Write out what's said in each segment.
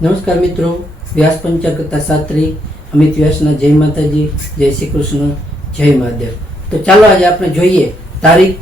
નમસ્કાર મિત્રો, વ્યાસ પંચાકૃતા શાસ્ત્રી, અમિત વ્યાસના જય માતાજી, જય શ્રી કૃષ્ણ, જય મહાદેવ. તો ચાલો આજે આપણે જોઈએ તારીખ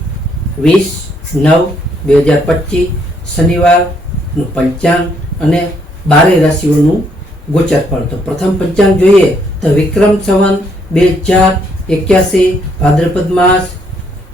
વીસ નવ બે હજાર પચીસ શનિવારનું પંચાંગ અને બારે રાશિઓનું ગોચર પણ તો પ્રથમ પંચાંગ જોઈએ તો વિક્રમ સંવન બે હજાર એક્યાસી, ભાદ્રપદ માસ,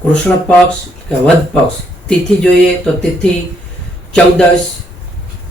કૃષ્ણ પક્ષ, કે વધ પક્ષ. તિથિ જોઈએ તો તિથિ ચૌદસ,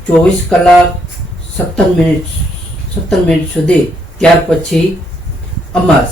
ચોવીસ કલાક સત્તર મિનિટ સત્તર મિનિટ સુધી. ત્યાર પછી અમાસ.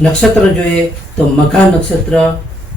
નક્ષત્ર જોઈએ તો મઘા નક્ષત્ર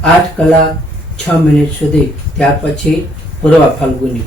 આઠ કલાક છ મિનિટ સુધી. ત્યાર પછી પૂર્વ ફાલ્ગુની.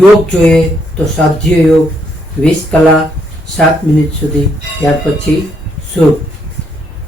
યોગ જોઈએ તો સાધ્ય યોગ વીસ કલાક સાત મિનિટ સુધી. ત્યાર પછી શુભ.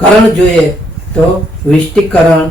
કરણ જોઈએ તો વિષ્ટિકરણ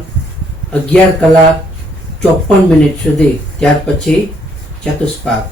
અગિયાર કલાક ચોપન મિનિટ સુધી. ત્યાર પછી ચતુષ્પાક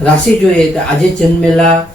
રાશિ જોઈએ તો આજે જન્મેલા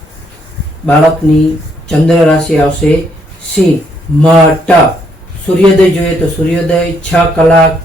બાળકની ચંદ્ર રાશિ આવશે. સિંહ મટ સૂર્યોદય જોઈએ તો સૂર્યોદય છ કલાક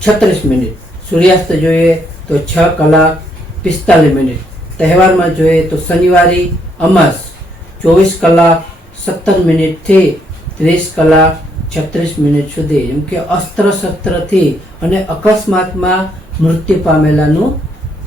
છત્રીસ મિનિટ. સૂર્યાસ્ત જોઈએ તો છ કલાક પિસ્તાલીસ મિનિટ. તહેવારમાં જોઈએ તો શનિવારી અમાસ ચોવીસ કલાક સત્તર મિનિટથી ત્રીસ કલાક છત્રીસ મિનિટ સુધી. એમ કે અસ્ત્ર શસ્ત્રથી અને અકસ્માતમાં મૃત્યુ પામેલાનું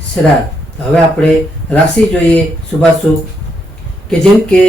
શ્રાદ્ધ. હવે આપણે રાશિ જોઈએ શુભાશુભ, કે જેમ કે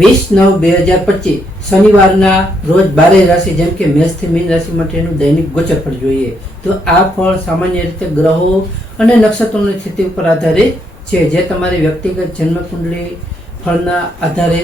વીસ નવ બે હજાર પચીસ, શનિવારના રોજ બારે રાશિ, જેમ કે મેષથી મીન રાશિ માટેનું દૈનિક ગોચર ફળ જોઈએ. તો આ ફળ સામાન્ય રીતે ગ્રહો અને નક્ષત્રોની સ્થિતિ ઉપર આધારિત છે, જે તમારી વ્યક્તિગત જન્મકુંડળી ફળના આધારે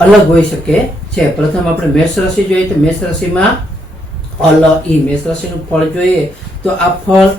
અલગ હોઈ શકે છે. પ્રથમ આપણે મેષ રાશિ જોઈએ, તો મેષ રાશિમાં અલ, ઈ મેષ રાશિનું ફળ જોઈએ. તો આ ફળ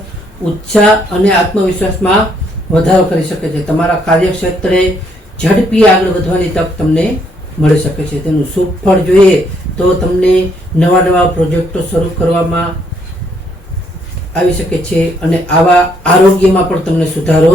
ઉત્સાહ અને આત્મવિશ્વાસમાં વધારો કરી શકે છે. તમારા કાર્યક્ષેત્રે ઝડપી આગળ વધવાની તક તમને મળી શકે છે. તેનું શુભ જોઈએ તો તમને નવા નવા પ્રોજેક્ટો શરૂ કરવામાં આવી શકે છે અને આવા આરોગ્યમાં પણ તમને સુધારો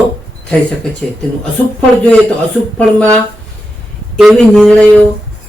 થઈ શકે છે. તેનું અશુભ ફળ જોઈએ તો અશુભ ફળમાં એવી નિર્ણયો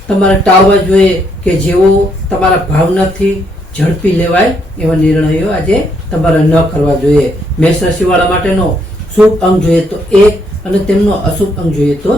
તમારે ટાળવા જોઈએ કે જેઓ તમારા ભાવનાથી ઝડપી લેવાય એવા નિર્ણયો આજે તમારે ન કરવા જોઈએ. મેષ રાશિવાળા માટેનો શુભ અંગ જોઈએ તો એક અને તેમનો અશુભ અંગ જોઈએ તો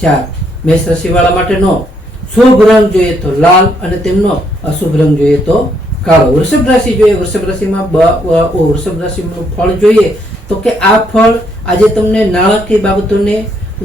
ચાર. મેષ રાશિવાળા માટેનો શુભ રંગ જોઈએ તો લાલ અને તેમનો અશુભ રંગ જોઈએ તો કાળો. વૃષભ રાશિ જોઈએ, વૃષભ રાશિમાં બ વૃષભ રાશિનું ફળ જોઈએ તો કે આ ફળ આજે તમને નાણાકીય બાબતોને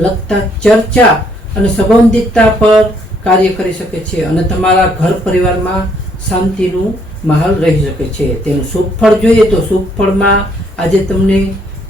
લગતા ચર્ચા અને સંબંધિતતા પર કાર્ય કરી શકે છે અને તમારા ઘર પરિવારમાં શાંતિનું માહોલ રહી શકે છે. તેનું શુભ ફળ જોઈએ તો શુભ ફળમાં આજે તમને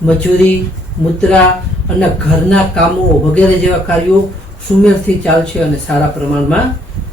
મજૂરી, મુદ્રા અને ઘરના કામો વગેરે જેવા કાર્યો સુમેળથી ચાલશે અને સારા પ્રમાણમાં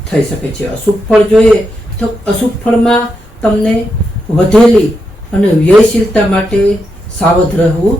થઈ શકે છે. અશુભ ફળ જોઈએ તો અશુભ ફળમાં તમને વધેલી અને વ્યયશીલતા માટે સાવધ રહેવું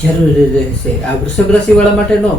જરૂરી રહેશે. આ વૃષભ રાશિવાળા માટેનો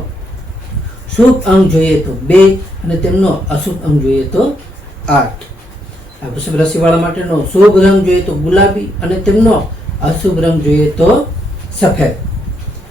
શુભ અંગ જોઈએ તો બે અને તેમનો અશુભ અંગ જોઈએ તો આઠ. આ વૃષભ રાશિવાળા માટેનો શુભ રંગ જોઈએ તો ગુલાબી અને તેમનો અશુભ રંગ જોઈએ તો સફેદ.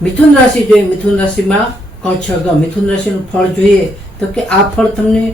મિથુન રાશિ જોઈએ, મિથુન રાશિમાં કચ્છ મિથુન રાશિનું ફળ જોઈએ તો કે આ ફળ તમને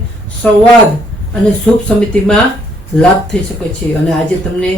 સંવાદ અને શુભ સમિતિમાં લાભ થઈ શકે છે. અને આજે તમને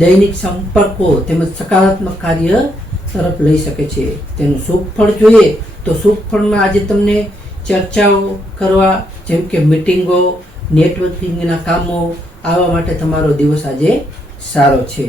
દૈનિક સંપર્કો તેમજ સકારાત્મક કાર્ય તરફ લઈ શકે છે. તેનું શુભ ફળ જોઈએ તો શુભ ફળમાં આજે તમને ચર્ચાઓ કરવા, જેમ કે મિટિંગો, નેટવર્કિંગના કામો આવા માટે તમારો દિવસ આજે સારો છે.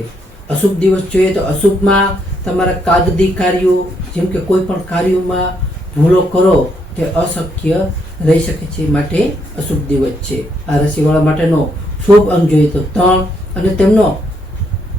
અશુભ દિવસ જોઈએ તો અશુભમાં તમારા કાગદી કાર્યો જેમ કે કોઈ પણ કાર્યોમાં ભૂલો કરો, તે અશક્ય રહી શકે છે માટે અશુભ દિવસ છે. આ રાશિવાળા માટેનો શુભ અંગ જોઈએ તો ત્રણ અને તેમનો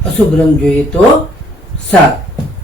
અશુભ રંગ જોઈએ તો સાત.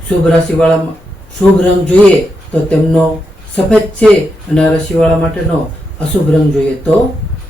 શુભ રાશિવાળા શુભ રંગ જોઈએ તો તેમનો સફેદ છે અને આ રાશિવાળા માટેનો અશુભ રંગ જોઈએ તો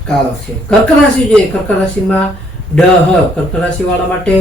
કાળો છે. કર્ક રાશિ જોઈએ. કર્ક રાશિમાં ડહ કર્ક રાશિવાળા માટે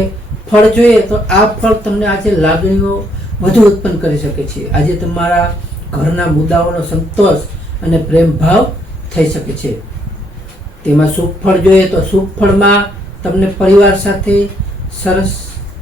ફળ જોઈએ તો આ ફળ તમને આજે લાગણીઓ વધુ ઉત્પન્ન કરી શકે છે. આજે તમારા ઘરના મુદ્દાઓનો સંતોષ અને પ્રેમ ભાવ થઈ શકે છે. તેમાં શુભ ફળ જોઈએ તો શુભ ફળમાં તમને પરિવાર સાથે સરસ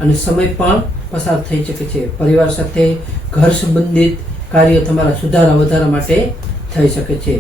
અને સમય પણ પસાર થઈ શકે છે. પરિવાર સાથે ઘર સંબંધિત કાર્યો તમારા સુધારા વધારા માટે થઈ શકે છે.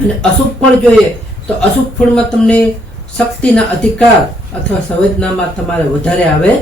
અને અશુભ ફળ જોઈએ તો અશુભ ફળમાં તમને શક્તિના અધિકાર અથવા સંવેદનામાં તમારે વધારે આવે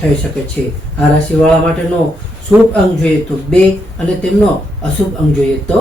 થઈ શકે છે. આ રાશિવાળા માટેનો શુભ અંક જોઈએ તો બે અને તેમનો અશુભ અંક જોઈએ તો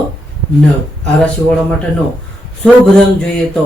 નવ. આ રાશિવાળા માટેનો શુભ રંગ જોઈએ તો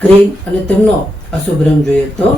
ક્રીમ અને તેમનો અશુભ રંગ જોઈએ તો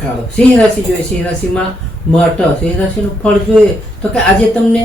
કાળો. સિંહ રાશિ જોઈએ. સિંહ રાશિમાં મઠ સિંહ રાશિનું ફળ જોઈએ તો કે આજે તમને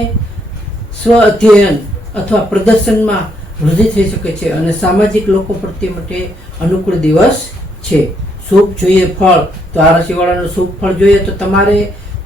સ્વ અધ્યયન અથવા પ્રદર્શનમાં વૃદ્ધિ થઈ શકે છે અને સામાજિક લોકો પ્રત્યે માટે અનુકૂળ દિવસ છે. શુભ જોઈએ ફળ. તો આ રાશિવાળાનું શુભ ફળ જોઈએ તો તમારે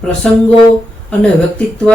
પ્રસંગો અને વ્યક્તિત્વ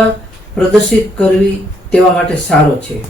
પ્રદર્શિત કરવી તેવા માટે સારો છે.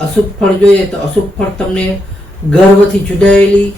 અશુભ ફળ જોઈએ તો અશુભ ફળ તમને ગર્વથી જુદાયેલી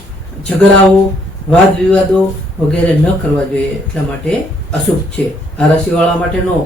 ઝઘડાઓ વાદ વિવાદો વગેરે ન કરવા જોઈએ એટલા માટે અશુભ છે. આ રાશિવાળા માટેનો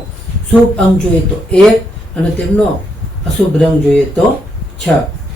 શુભ અંગ જોઈએ તો એક અને તેમનો અશુભ રંગ જોઈએ તો છ.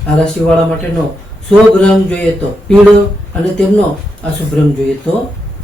આ રાશિવાળા માટેનો શુભ રંગ જોઈએ તો પીળો અને તેમનો અશુભ રંગ જોઈએ તો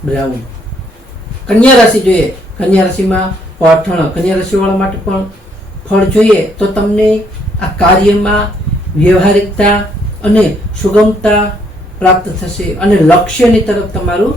બ્રાઉન. કન્યા રાશિ જોઈએ. કન્યા રાશિમાં પઠણ, કન્યા રાશિવાળા માટે પણ ફળ જોઈએ તો તમને આ કાર્યમાં વ્યવહારિકતા અને સુગમતા પ્રાપ્ત થશે અને લક્ષ્યની તરફ તમારું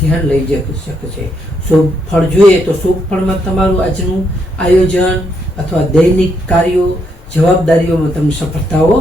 ધ્યાન લઈ જઈ શકે છે શુભ ફળ જોઈએ તો શુભ ફળમાં તમારું આજનું આયોજન અથવા દૈનિક કાર્યો, જવાબદારીઓમાં તમને સફળતાઓ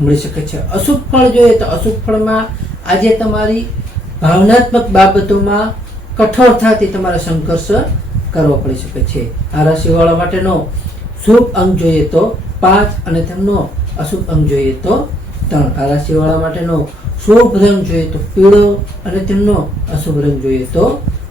મળી શકે છે. અશુભ ફળ જોઈએ તો અશુભ ફળમાં આજે તમારી ભાવનાત્મક બાબતોમાં કઠોરતાથી તમારે સંઘર્ષ કરવો પડી શકે છે. આ રાશિવાળા માટેનો શુભ અંક જોઈએ તો પાંચ અને તેમનો અશુભ અંક જોઈએ તો ત્રણ. આ રાશિવાળા માટેનો શુભ રંગ જોઈએ તો પીળો અને તેમનો અશુભ રંગ જોઈએ તો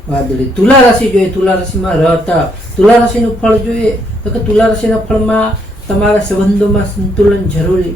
વાદળી. તુલા રાશિ જોઈએ, તુલા રાશિમાં રહેતા તુલા રાશિનું ફળ જોઈએ તો કે તુલા રાશિના ફળમાં તમારા સંબંધોમાં સંતુલન જરૂરી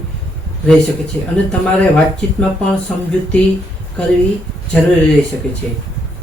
રહી શકે છે. અને તમારે વાતચીતમાં પણ સમજૂતી કરવી જરૂરી રહી શકે છે.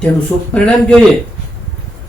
તેનું શુભ પરિણામ જોઈએ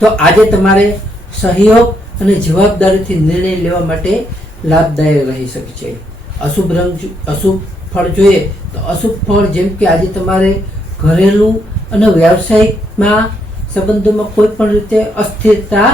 તો આજે તમારે સહયોગ અને જવાબદારીથી નિર્ણય લેવા માટે લાભદાયક રહી શકે છે. અશુભ રંગ અશુભ ફળ જોઈએ તો અશુભ ફળ જેમ કે આજે તમારે ઘરેલું અને વ્યવસાયિકમાં સંબંધોમાં કોઈ પણ રીતે અસ્થિરતા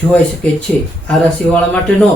જોવાઈ શકે છે. આ રાશિવાળા માટેનો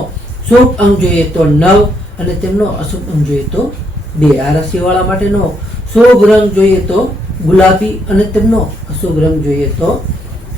શુભ અંક જોઈએ તો નવ અને તેમનો અશુભ અંક જોઈએ તો બે આ રાશિવાળા માટેનો શુભ રંગ જોઈએ તો ગુલાબી અને તેમનો અશુભ રંગ જોઈએ તો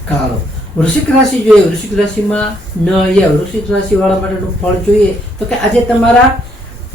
કાળો. વૃશ્ચિક રાશિ જોઈએ, વૃશ્ચિક રાશિમાં ન યા, વૃશ્ચિક રાશિ માટેનું ફળ જોઈએ તો કે આજે તમારા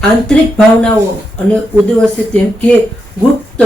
આંતરિક ભાવનાઓ અને ઉદ્દેશ્ય તેમ કે ગુપ્ત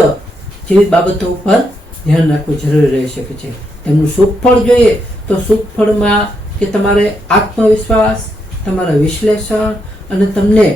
જેવી બાબતો ઉપર ધ્યાન રાખવું જરૂરી રહી શકે છે. તેમનું શુભ ફળ જોઈએ તો શુભ ફળમાં કે તમારે આત્મવિશ્વાસ તમારા વિશ્લેષણ અને તમને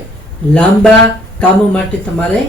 લાંબા કામો માટે તમારે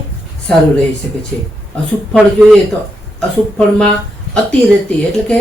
સારું રહી શકે છે. અશુભ ફળ જોઈએ તો અશુભ ફળમાં અતિરેતી એટલે કે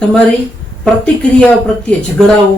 તમારી પ્રતિક્રિયાઓ પ્રત્યે ઝઘડાઓ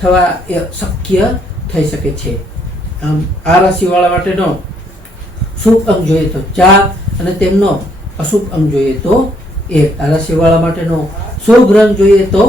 થવા એ શક્ય થઈ શકે છે. આમ આ રાશિવાળા માટેનો શુભ અંક જોઈએ તો ચાર અને તેમનો અશુભ અંક જોઈએ તો એક. આ રાશિવાળા માટેનો શુભ રંગ જોઈએ તો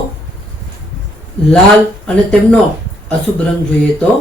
લાલ અને તેમનો અશુભ રંગ જોઈએ તો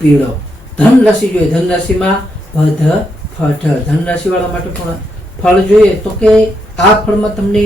પીળો. ધન રાશિ જોઈએ. ધન રાશિમાં ભધ ફઠ ધન રાશિવાળા માટે પણ ફળ જોઈએ તો કે આ ફળમાં તમને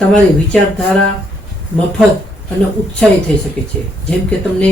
તમારી વિચારધારા, મફત અને ઉત્સાહી થઈ શકે છે. જેમ કે તમને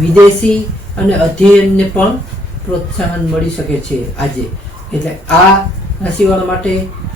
વિદેશી અને અધ્યયનને પણ પ્રોત્સાહન મળી શકે છે આજે. એટલે આ રાશિવાળા માટે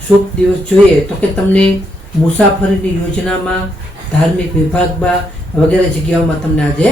શુભ દિવસ જોઈએ તો કે તમને મુસાફરીની યોજનામાં ધાર્મિક વિભાગમાં વગેરે જગ્યાઓમાં તમને આજે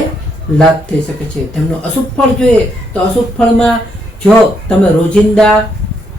લાભ થઈ શકે છે. તેમનો અશુભ ફળ જોઈએ તો અશુભ ફળમાં જો તમે રોજિંદા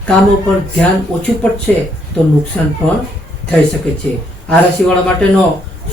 કામો પર ધ્યાન ઓછું પડશે તો નુકસાન પણ થઈ શકે છે. આ રાશિવાળા માટેનો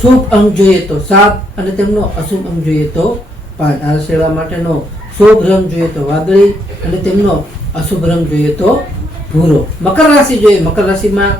શુભ અંક જોઈએ તો સાપ અને તેમનો અશુભ અંક જોઈએ તો પાન. આ રાશિવાળા માટેનો શુભ રંગ જોઈએ તો વાદળી અને તેમનો અશુભ રંગ જોઈએ તો ભૂરો. મકર રાશિ જોઈએ. મકર રાશિમાં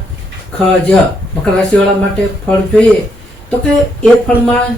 ખજ મકર રાશિવાળા માટે ફળ જોઈએ તો કે એ ફળમાં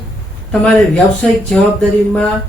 તમારે વ્યાવસાયિક જવાબદારીમાં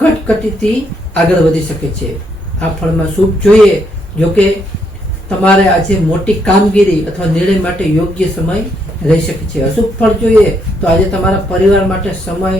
કટકટીથી આગળ વધી શકે છે. આ ફળમાં શુભ જોઈએ, જોકે તમારે આજે મોટી કામગીરી અથવા નિર્ણય માટે યોગ્ય સમય રહી શકે છે. અશુભ ફળ જોઈએ તો આજે તમારા પરિવાર માટે સમય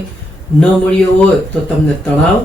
ન મળ્યો હોય તો તમને તણાવ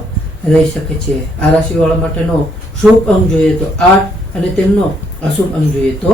રહી શકે છે. આ રાશિવાળા માટેનો શુભ અંક જોઈએ તો આઠ અને તેમનો અશુભ અંક જોઈએ તો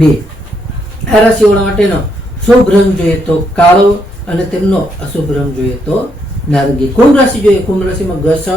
બે. આ રાશિવાળા માટેનો શુભ રંગ જોઈએ તો કાળો અને તેમનો અશુભ રંગ જોઈએ તો નારંગી કુંભ રાશિ જોઈએ. કુંભ રાશિમાં ગસ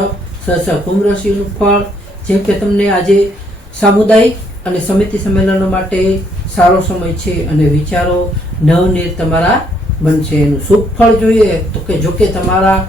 સસ કુંભ રાશિનું ફળ. જેમ કે તમને આજે સામુદાયિક અને સમિતિ સંમેલનો માટે સારો સમય છે અને વિચારો નવનીર તમારા બનશે એનું શુભ ફળ જોઈએ. તો કે જો કે તમારા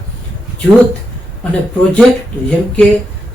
જૂથ અને પ્રોજેક્ટ જેમ કે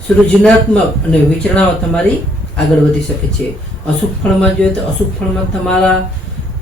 સૃજનાત્મક અને વિચારણાઓ તમારી આગળ વધી શકે છે. અશુભ ફળમાં જોઈએ તો અશુભ ફળમાં તમારા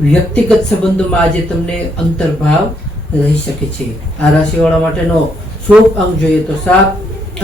વ્યક્તિગત સંબંધોમાં આજે તમને અંતર્ભાવ રહી શકે છે. આ રાશિવાળા માટેનો શુભ અંક જોઈએ તો સાત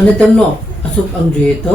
અને તેમનો અશુભ અંક જોઈએ તો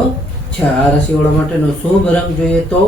છ. આ રાશિવાળા માટેનો શુભ રંગ જોઈએ તો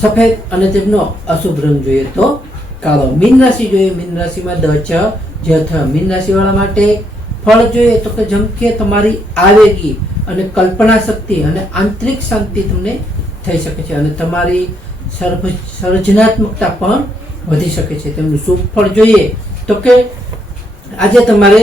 સફેદ અને તેમનો અશુભ રંગ જોઈએ તો કાળો. મીન રાશિ જોઈએ. મીન રાશિમાં દ, છ. જથ મીન રાશિવાળા માટે ફળ જોઈએ તો કે જેમ કે તમારી આવેગી અને કલ્પના શક્તિ અને આંતરિક શાંતિ તમને થઈ શકે છે અને તમારી સર્જનાત્મકતા પણ વધી શકે છે. તેમનું શુભ જોઈએ. તો કે આજે તમારે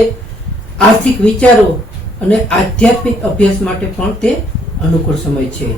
આર્થિક વિચારો અને આધ્યાત્મિક અભ્યાસ માટે પણ તે અનુકૂળ સમય છે.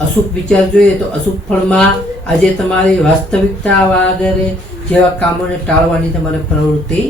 અશુભ વિચાર જોઈએ તો અશુભ ફળમાં આજે તમારી વાસ્તવિકતા વગેરે જેવા કામોને ટાળવાની તમારે પ્રવૃત્તિ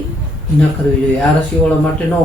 ન કરવી જોઈએ. આ રાશિવાળા માટેનો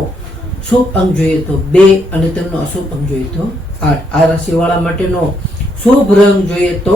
શુભ અંક જોઈએ તો બે અને તેમનો અશુભ અંક જોઈએ તો આઠ. આ રાશિવાળા માટેનો શુભ રંગ જોઈએ તો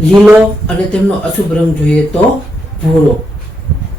લીલો અને તેમનો અશુભ રંગ જોઈએ તો ભૂરો.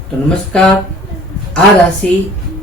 તો નમસ્કાર. આ રાશિ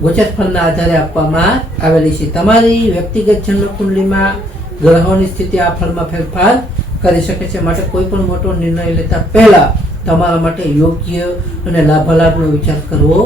ગોચર ફળના આધારે આપવામાં આવેલી છે. તમારી વ્યક્તિગત જન્મ કુંડલીમાં ગ્રહોની સ્થિતિ આ ફળમાં ફેરફાર કરી શકે છે. માટે કોઈ પણ મોટો નિર્ણય લેતા પહેલા તમારા માટે યોગ્ય અને લાભાલાભનો વિચાર કરવો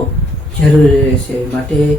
જરૂરી રહેશે. માટે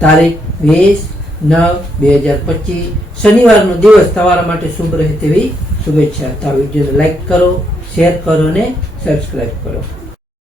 તારીખ વીસ નવ બે હજાર પચીસ, શનિવારનો દિવસ તમારા માટે શુભ રહે તેવી શુભેચ્છા. તો આ વિડીયોને લાઈક કરો શેર કરો ને સબસ્ક્રાઈબ કરો.